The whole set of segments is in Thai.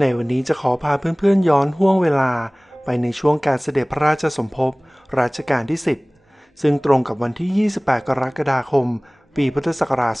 ในวันนี้จะขอพาเพื่อนๆย้อนห่วงเวลาไปในช่วงการเสด็จพระราชสมภพรัชกาลที่ 10 ซึ่งตรงกับวันที่ 28 กรกฎาคม ปีพุทธศักราช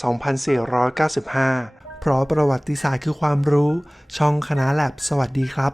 2495 เพราะประวัติศาสตร์คือความรู้ ช่องคณะแลบสวัสดีครับ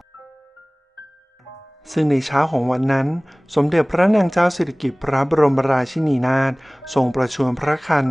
ซึ่งในเช้าของวันนั้น สมเด็จพระนางเจ้าสิริกิติ์พระบรมราชินีนาถทรงประชวรพระคัน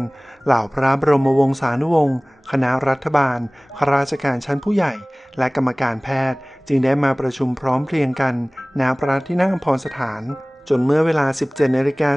เหล่าพระบรมวงศานุวงศ์คณะรัฐบาลข้าราชการชั้นผู้ใหญ่ และกรรมการแพทย์จึงได้มาประชุมพร้อมเพรียงกันณพระที่นั่งอภรสถาน จนเมื่อเวลา 17นาฬิกา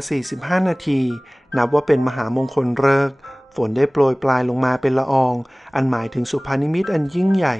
45 นาทีนับว่าเป็นมหามงคลฤกษ์ฝนได้โปรยปลายลงมาเป็นละออง อันหมายถึงสุภานิมิตอันยิ่งใหญ่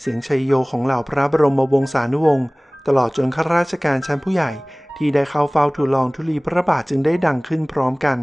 เสียงชัยโยของเหล่าพระบรมวงศานุวงศ์ตลอดจนข้าราชการชั้นผู้ใหญ่ ที่ได้เข้าเฝ้าทูลลองทุลีพระบาทจึงได้ดังขึ้นพร้อมกัน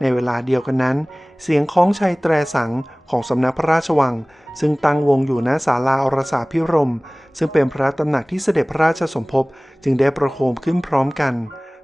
ในเวลาเดียวกันนั้น เสียงคล้องชัยแตรสังของสำนักพระราชวัง ซึ่งตั้งวงอยู่ณศาลาอรสาพิรม ซึ่งเป็นพระตำหนักที่เสด็จพระราชสมภพจึงได้ประโคมขึ้นพร้อมกัน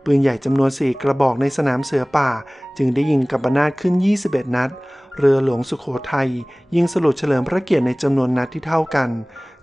ปืนใหญ่จำนวนสี่กระบอกในสนามเสือป่า จึงได้ยิงกับบนาดขึ้น 21 นัด เรือหลวงสุโขทัยยิงสลุดเฉลิมพระเกียรติในจำนวนนัดที่เท่ากัน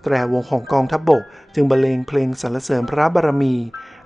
แตรวงของกองทัพบบก จึงบรรเลงเพลงสรรเสริญพระบารมี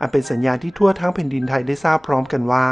อันเป็นสัญญาณที่ทั่วทั้งแผ่นดินไทยได้ทราบพร้อมกันว่า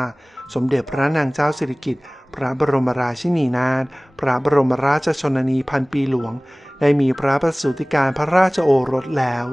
สมเด็จพระนางเจ้าสิริกิติ์พระบรมราชินีนาถพระบรมราชชนนีพันปีหลวง ได้มีพระประสูติการพระราชโอรสแล้ว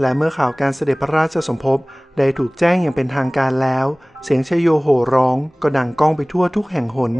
และเมื่อข่าวการเสด็จพระราชสมภพได้ถูกแจ้งอย่างเป็นทางการแล้ว เสียงชโยโห่ร้องก็ดังก้องไปทั่วทุกแห่งหน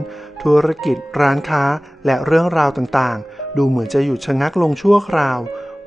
ธุรกิจ ร้านค้า และเรื่องราวต่างๆ ดูเหมือนจะหยุดชะงักลงชั่วคราว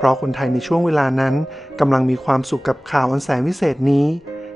เพราะคนไทยในช่วงเวลานั้นกำลังมีความสุขกับข่าวอันแสนวิเศษนี้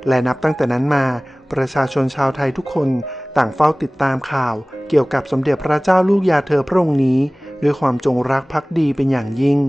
และนับตั้งแต่นั้นมา ประชาชนชาวไทยทุกคนต่างเฝ้าติดตามข่าว เกี่ยวกับสมเด็จพระเจ้าลูกยาเธอพระองค์นี้ ด้วยความจงรักภักดีเป็นอย่างยิ่ง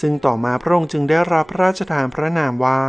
ซึ่งต่อมาพระองค์จึงได้รับพระราชทานพระนามว่า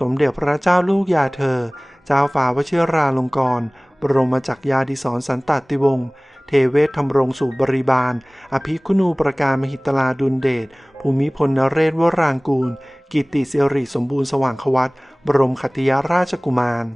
สมเด็จพระเจ้าลูกยาเธอ เจ้าฟ้าวชิราลงกรณบรมจักรยาดิศรสันตติวงศ์ เทเวศธรรมรงสู่บริบาล อภิคุณูประการมหิตลาดุลเดช ภูมิพลนเรศวรางกูล กิตติสิริสมบูรณ์สว่างควัตบรมคติยราชกุมาร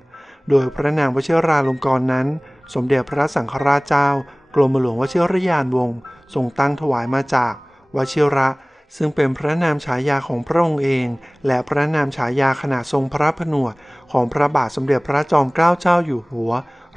โดยพระนามวชิราลงกรณ์นั้น สมเด็จพระสังฆราชเจ้า กรมหลวงวชิรยานวงศ์ทรงตั้งถวายมาจากวชิระ ซึ่งเป็นพระนามฉายาของพระองค์เอง และพระนามฉายาขณะทรงพระผนวดของพระบาทสมเด็จพระจอมเกล้าเจ้าอยู่หัว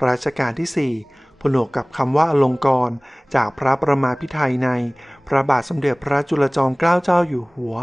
รัชกาลที่ 4ผนวกกับคำว่าอลงกรณ์จากพระประมาพิไทยใน พระบาทสมเด็จพระจุลจอมเกล้าเจ้าอยู่หัว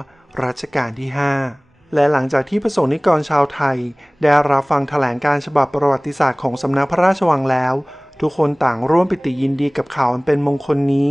รัชกาลที่ 5 และหลังจากที่ประสงค์นิกรชาวไทย ได้รับฟังแถลงการฉบับประวัติศาสตร์ของสำนักพระราชวังแล้ว ทุกคนต่างร่วมปิติยินดีกับข่าวอันเป็นมงคลนี้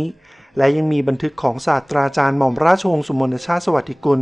และยังมีบันทึกของศาสตราจารย์หม่อมราชวงศ์สุมนชาติสวัสดิกุล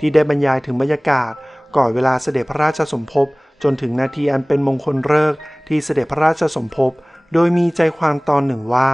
ที่ได้บรรยายถึงบรรยากาศ ก่อนเวลาเสด็จพระราชสมภพจนถึงนาทีอันเป็นมงคลฤกษ์ที่เสด็จพระราชสมภพ โดยมีใจความตอนหนึ่งว่า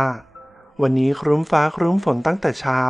วันนี้ครึ้มฟ้าครึ้มฝนตั้งแต่เช้า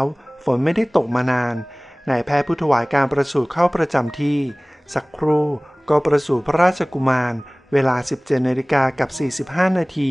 ฝนไม่ได้ตกมานานนายแพทย์ผู้ถวายการประสูติเข้าประจำที่ สักครู่ก็ประสูติพระราชกุมาร เวลา 17นาฬิกากับ 45 นาที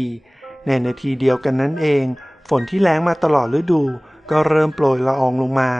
ในนาทีเดียวกันนั้นเอง ฝนที่แล้งมาตลอดฤดู ก็เริ่มโปรยละอองลงมา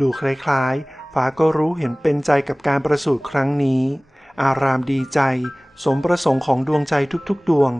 ดูคล้ายๆ ฟ้าก็รู้เห็นเป็นใจกับการประสูติครั้งนี้ อารามดีใจ สมประสงค์ของดวงใจทุกๆ ดวง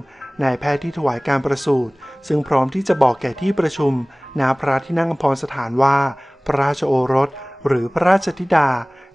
นายแพทย์ที่ถวายการประสูติซึ่งพร้อมที่จะบอกแก่ที่ประชุมณพระที่นั่งอภรสถานว่า พระราชโอรส หรือพระราชธิดา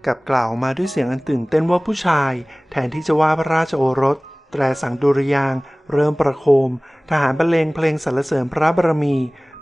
กับกล่าวมาด้วยเสียงอันตื่นเต้นว่าผู้ชาย แทนที่จะว่าพระราชโอรส แตรสังดุริยาง เริ่มประโคม ทหารบรรเลงเพลงสรรเสริญพระบารมี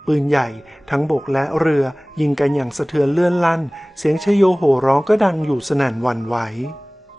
ปืนใหญ่ ทั้งบกและเรือยิงกันอย่างสะเทือนเลื่อนลั่น เสียงชโยโห่ร้องก็ดังอยู่สนั่นหวั่นไหว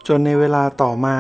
จนในเวลาต่อมา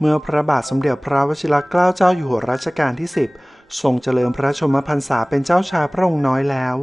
เมื่อพระบาทสมเด็จพระวชิรเกล้าเจ้าอยู่หัวรัชกาลที่ 10 ทรงเจริญพระชนมพรรษาเป็นเจ้าชายพระองค์น้อยแล้ว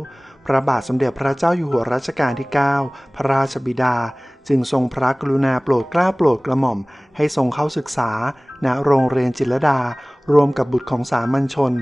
พระบาทสมเด็จพระเจ้าอยู่หัวรัชกาลที่ 9 พระราชบิดา จึงทรงพระกรุณาโปรดเกล้าโปรดกระหม่อม ให้ทรงเข้าศึกษา ณโรงเรียนจิตรดารวมกับบุตรของสามัญชน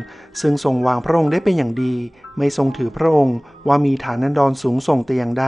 ซึ่งทรงวางพระองค์ได้เป็นอย่างดี ไม่ทรงถือพระองค์ว่ามีฐานันดรสูงส่งแต่อย่างใด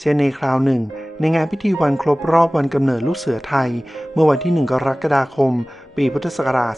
เช่นในคราวหนึ่ง ในงานพิธีวันครบรอบวันกำเนิดลูกเสือไทย เมื่อวันที่ 1 กรกฎาคม ปีพุทธศักราช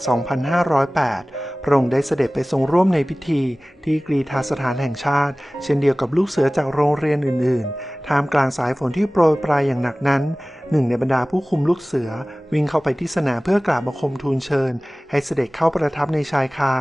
2508 พระองค์ได้เสด็จไปทรงร่วมในพิธีที่กรีฑาสถานแห่งชาติ เช่นเดียวกับลูกเสือจากโรงเรียนอื่น ๆ ท่ามกลางสายฝนที่โปรยปลายอย่างหนักนั้น หนึ่งในบรรดาผู้คุมลูกเสือ วิ่งเข้าไปที่สนามเพื่อกราบบังคมทูลเชิญ ให้เสด็จเข้าประทับในชายคา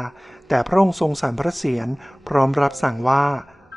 แต่พระองค์ทรงสั่นพระเศียรพร้อมรับสั่งว่า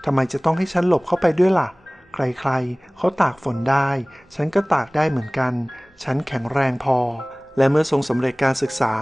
ทำไมจะต้องให้ฉันหลบเข้าไปด้วยล่ะ ใครๆ เขาตากฝนได้ ฉันก็ตากได้เหมือนกัน ฉันแข็งแรงพอ และเมื่อทรงสำเร็จการศึกษา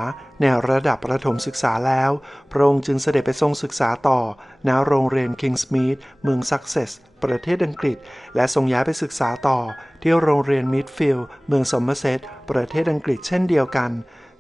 ในระดับประถมศึกษาแล้ว พระองค์จึงเสด็จไปทรงศึกษาต่อ ณ โรงเรียนคิงส์มีดเมืองซักเซส ประเทศอังกฤษ และทรงย้ายไปศึกษาต่อ ที่โรงเรียนมิดฟิลด์เมืองซอมเมอร์เซต ประเทศอังกฤษเช่นเดียวกัน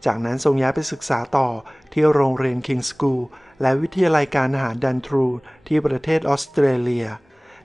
จากนั้นทรงย้ายไปศึกษาต่อ ที่โรงเรียนคิงสกูลและวิทยาลัยการทหารดันทรู ที่ประเทศออสเตรเลีย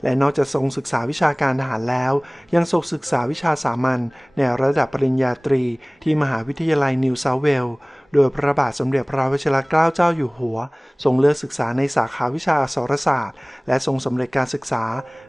และนอกจากทรงศึกษาวิชาการทหารแล้ว ยังทรงศึกษาวิชาสามัญในระดับปริญญาตรีที่มหาวิทยาลัยนิวเซาเวลส์โดยพระบาทสมเด็จพระวชิรเกล้าเจ้าอยู่หัว ทรงเลือกศึกษาในสาขาวิชาอักษรศาสตร์ และทรงสำเร็จการศึกษา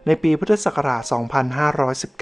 ในปีพุทธศักราช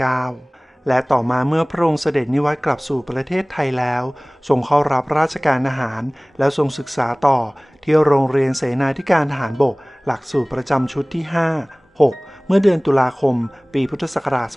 2519และต่อมาเมื่อพระองค์เสด็จนิวัตกลับสู่ประเทศไทยแล้วทรงเข้ารับราชการอาหาร แล้วทรงศึกษาต่อที่โรงเรียนเสนาธิการทหารบก หลักสูตรประจำชุดที่ 5 6 เมื่อเดือนตุลาคม ปีพุทธศักราช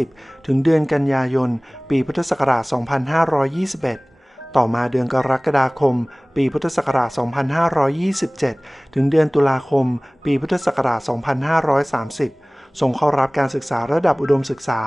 2520 ถึงเดือนกันยายน ปีพุทธศักราช 2521ต่อมาเดือนกรกฎาคม ปีพุทธศักราช 2527 ถึงเดือนตุลาคม ปีพุทธศักราช 2530 ทรงเข้ารับการศึกษาระดับอุดมศึกษา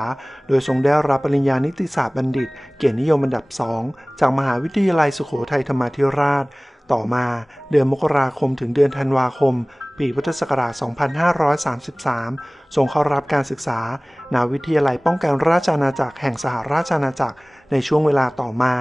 โดยทรงได้รับปริญญานิติศาสตร์บัณฑิต เกียรตินิยมอันดับสองจากมหาวิทยาลัยสุโขทัยธรรมาธิราช ต่อมาเดือนมกราคมถึงเดือนธันวาคม ปีพุทธศักราช 2533 ทรงเข้ารับการศึกษาณวิทยาลัยป้องกันราชอาณาจักรแห่งสหราชอาณาจักรในช่วงเวลาต่อมา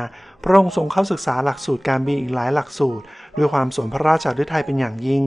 พระองค์ทรงเข้าศึกษาหลักสูตรการบินอีกหลายหลักสูตร ด้วยความสนพระราชาฤทัยเป็นอย่างยิ่ง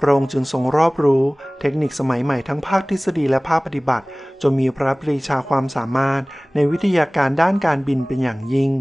พระองค์จึงทรงรอบรู้ เทคนิคสมัยใหม่ทั้งภาคทฤษฎีและภาคปฏิบัติ จนมีพระปรีชาความสามารถ ในวิทยาการด้านการบินเป็นอย่างยิ่ง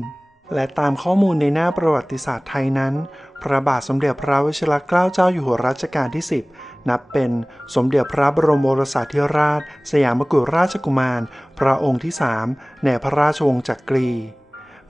และตามข้อมูลในหน้าประวัติศาสตร์ไทยนั้น พระบาทสมเด็จพระวชิรเกล้าเจ้าอยู่หัวรัชกาลที่ 10 นับเป็นสมเด็จพระบรมโอรสาธิราช สยามกุฎราชกุมาร พระองค์ที่ 3 ในพระราชวงศ์จักรี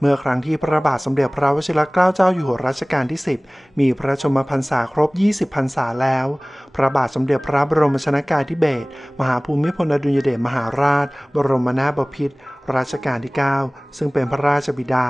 เมื่อครั้งที่พระบาทสมเด็จพระวชิรเกล้าเจ้าอยู่หัวรัชกาลที่ 10 มีพระชมพรรษาครบ 20 พรรษาแล้ว พระบาทสมเด็จพระบรมชนากาธิเบศรมหาภูมิพลอดุลยเดชมหาราช บรมนาถบพิตรรัชกาลที่ 9 ซึ่งเป็นพระราชบิดา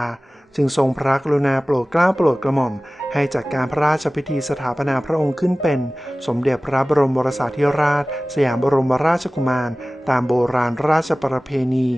จึงทรงพระกรุณาโปรดเกล้าโปรดกระหม่อม ให้จัดการพระราชพิธีสถาปนาพระองค์ขึ้นเป็น สมเด็จพระบรมวรสาธิราช สยามบรมราชกุมาร ตามโบราณราชประเพณี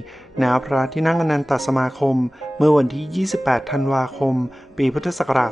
ณพระที่นั่งอนันตสมาคม เมื่อวันที่ 28 ธันวาคม ปีพุทธศักราช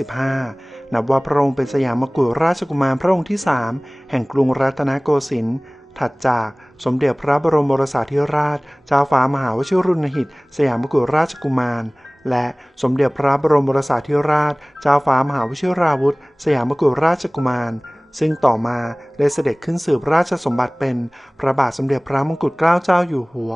2515 นับว่าพระองค์เป็นสยามกุฎราชกุมารพระองค์ที่ 3 แห่งกรุงรัตนโกสินทร์ถัดจาก สมเด็จพระบรมโอรสาธิราช เจ้าฟ้ามหาวชิรุณหิต สยามกุฎราชกุมาร และสมเด็จพระบรมโอรสาธิราช เจ้าฟ้ามหาวชิราวุธ สยามกุฎราชกุมาร ซึ่งต่อมาได้เสด็จขึ้นสืบราชสมบัติเป็น พระบาทสมเด็จพระมงกุฎเกล้าเจ้าอยู่หัว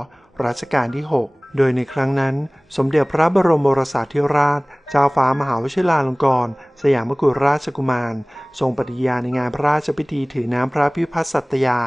รัชกาลที่ 6 โดยในครั้งนั้น สมเด็จพระบรมโอรสาธิราช เจ้าฟ้ามหาวชิราลงกรณ์สยามกุฎราชกุมาร ทรงปฏิญาณในงานพระราชพิธีถือน้ำพระพิพัฒน์สัตยา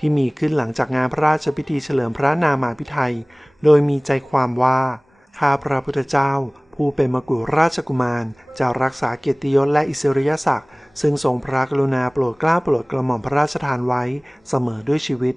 ที่มีขึ้นหลังจากงานพระราชพิธีเฉลิมพระนามาภิไธยโดยมีใจความว่า ข้าพระพุทธเจ้า ผู้เป็นมกุฎราชกุมาร จะรักษาเกียรติยศและอิสริยศักดิ์ซึ่งทรงพระกรุณาโปรดเกล้าโปรดกระหม่อมพระราชทานไว้ เสมอด้วยชีวิต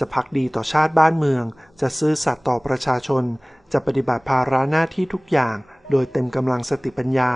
จะพักดีต่อชาติบ้านเมือง จะซื่อสัตย์ต่อประชาชน จะปฏิบัติภาระหน้าที่ทุกอย่าง โดยเต็มกำลังสติปัญญา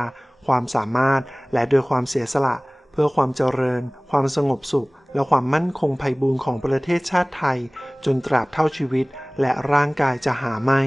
ความสามารถ และโดยความเสียสละ เพื่อความเจริญ ความสงบสุข และความมั่นคงไพบูรย์ของประเทศชาติไทย จนตราบเท่าชีวิต และร่างกายจะหาไม่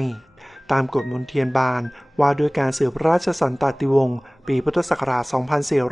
ตามกฎมนเทียนบานว่าด้วยการสืบราชสันตติวงศ์ปีพุทธศักราช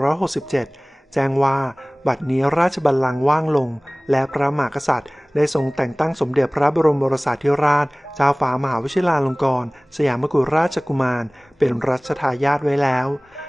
2467 แจ้งว่าบัดนี้ราชบัลลังก์ว่างลง และพระมหากษัตริย์ ได้ทรงแต่งตั้งสมเด็จพระบรมโอรสาธิราช เจ้าฟ้ามหาวชิราลงกรณ์สยามกุฎราชกุมาร เป็นรัชทายาทไว้แล้ว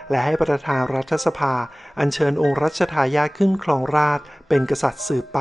และให้ประธานรัฐสภา อัญเชิญองค์รัชทายาทขึ้นครองราชย์เป็นกษัตริย์สืบไป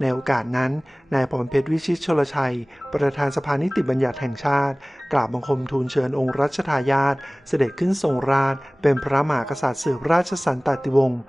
ในโอกาสนั้น นายพรเพชรวิชิตชลชัย ประธานสภานิติบัญญัติแห่งชาติ กราบบังคมทูลเชิญองค์รัชทายาทเสด็จขึ้นทรงราชย์เป็นพระมหากษัตริย์สืบราชสันตติวงศ์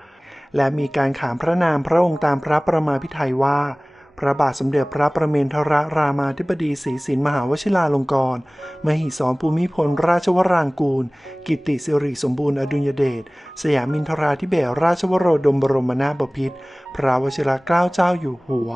และมีการขานพระนามพระองค์ตามพระประมาพิไทยว่า ระบาทสมเด็จพระประเมนทรรามาธิบดีศรีสินมหาวชิราลงกรณ์มหิสรภูมิพลราชวรางกูล กิติสิริสมบูรณ์อดุลยเดช สยามินทราธิเบศราชวโรดมบรมนาถบพิตรพระวชิรเกล้าเจ้าอยู่หัว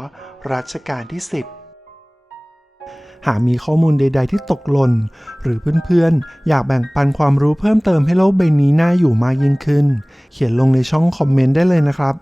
รัชกาลที่ 10หากมีข้อมูลใด ๆ ที่ตกหล่น หรือเพื่อนๆ อยากแบ่งปันความรู้เพิ่มเติมให้โลกใบนี้น่าอยู่มากยิ่งขึ้น เขียนลงในช่องคอมเมนต์ได้เลยนะครับ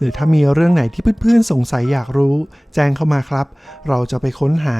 หรือถ้ามีเรื่องไหนที่เพื่อนๆสงสัยอยากรู้ แจ้งเข้ามาครับ เราจะไปค้นหา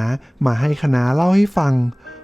มาให้คณะเล่าให้ฟัง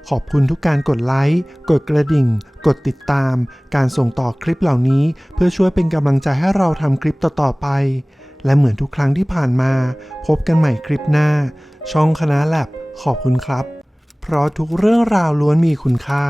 ขอบคุณทุกการกดไลค์กดกระดิ่ง กดติดตาม การส่งต่อคลิปเหล่านี้ เพื่อช่วยเป็นกำลังใจให้เราทำคลิปต่อๆไป และเหมือนทุกครั้งที่ผ่านมา พบกันใหม่คลิปหน้า ช่องคณะแลบขอบคุณครับ เพราะทุกเรื่องราวล้วนมีคุณค่า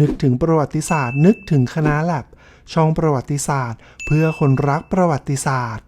นึกถึงประวัติศาสตร์ นึกถึงคณะแลบ ช่องประวัติศาสตร์ เพื่อคนรักประวัติศาสตร์